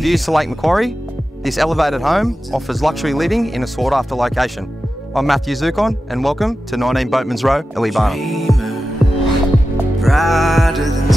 views to Lake Macquarie, this elevated home offers luxury living in a sought after location. I'm Matthew Zukon and welcome to 19 Boatman's Row. Brighter than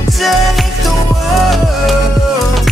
take the world.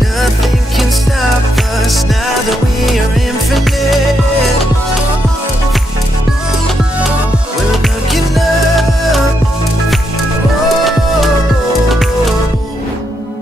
Nothing can stop us now that we are infinite. We're looking up. Oh,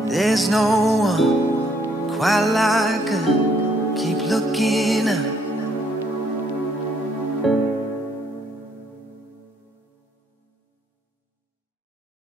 there's no one quite like her. Keep looking up.